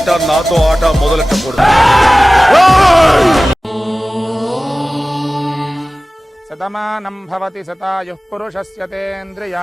వేట నాతో ఆట మొదలెట్టకూడదు. శతమానం భవతి శతాయుః పురుషస్య తేంద్రియ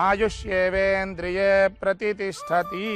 ఆయుష్యేవేంద్రియే ప్రతిష్టతి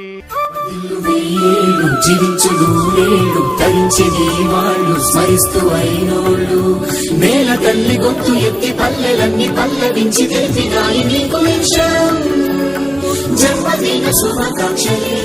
తరించి వాళ్ళు స్మరిస్తూ అయినోళ్ళు. నేల తల్లి గొంతు ఎత్తి పల్లెలన్నీ పల్లవించి తెలిపినాయి నీకు విషయం. జన్మదిన శుభాకాంక్షలే.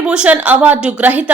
పద్మవిభూషణ్ అవార్డు గ్రహీత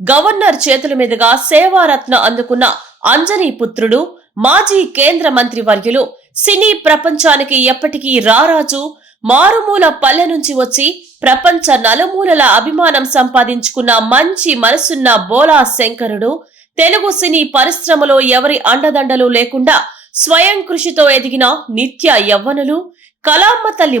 గవర్నర్ చేతుల మీదుగా సేవారత్న అందుకున్న అంజనీ పుత్రుడు మాజీ కేంద్ర మంత్రి వర్యులు సినీ ప్రపంచానికి ఎప్పటికీ రారాజు మారుమూల పల్లె నుంచి వచ్చి ప్రపంచ నలుమూలల అభిమానం సంపాదించుకున్న మంచి మనసున్న బోలా శంకరుడు తెలుగు సినీ పరిశ్రమలో ఎవరి అండదండలు లేకుండా స్వయం కృషితో ఎదిగిన నిత్య యవ్వనులు కలామ్మ తల్లి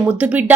ముద్దుబిడ్డ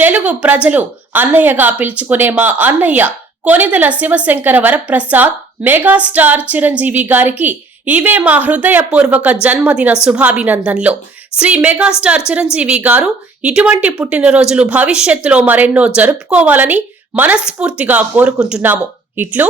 తెలుగు ప్రజలు అన్నయ్యగా పిలుచుకునే మా అన్నయ్య కొనిదల శివశంకర వరప్రసాద్ మెగాస్టార్ చిరంజీవి గారికి ఇవే మా హృదయపూర్వక జన్మదిన శుభాభినందనలు. శ్రీ మెగాస్టార్ చిరంజీవి గారు ఇటువంటి పుట్టినరోజులు భవిష్యత్తులో మరెన్నో జరుపుకోవాలని మనస్ఫూర్తిగా కోరుకుంటున్నాము. ఇట్లు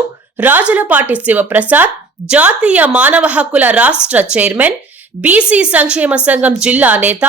రాజులపాటి శివప్రసాద్ జాతీయ మానవ హక్కుల రాష్ట్ర చైర్మన్ బీసీ సంక్షేమ సంఘం జిల్లా నేత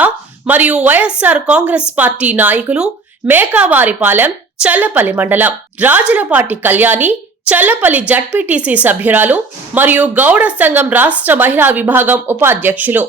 మరియు వైఎస్ఆర్ కాంగ్రెస్ పార్టీ నాయకులు మేకావారిపాలెం చల్లపల్లి మండలం. రాజులపాటి కళ్యాణి చల్లపల్లి జడ్పీటీసీ సభ్యురాలు మరియు గౌడ సంఘం రాష్ట్ర మహిళా విభాగం ఉపాధ్యక్షులు.